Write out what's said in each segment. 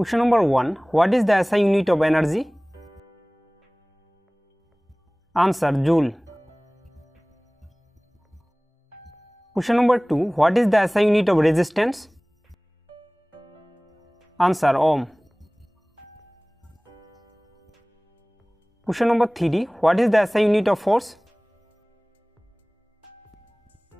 Question number 1. What is the SI unit of energy? Answer Joule. Question number 2. What is the SI unit of resistance? Answer Ohm. Question number 3. What is the SI unit of force?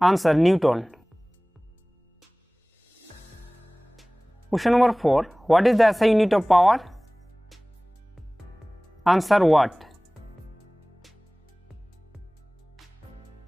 Answer Newton. Question number 4. What is the SI unit of power? Answer Watt.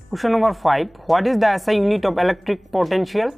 Question number 5. What is the SI unit of electric potential?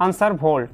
Answer Volt.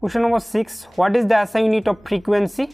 Question number 6. What is the SI unit of frequency?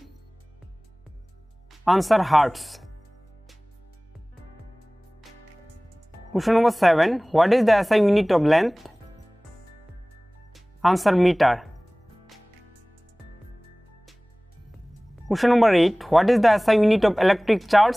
Answer Hertz. Question number 7. What is the SI unit of length? Answer meter. Question number 8. What is the SI unit of electric charge?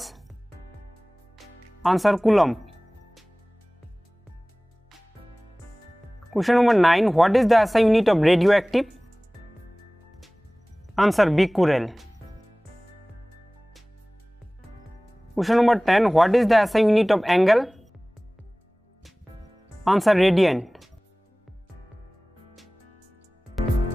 Answer Coulomb. Question number 9. What is the SI unit of radioactive? Answer Becquerel. Question number 10. What is the SI unit of angle? Answer radian.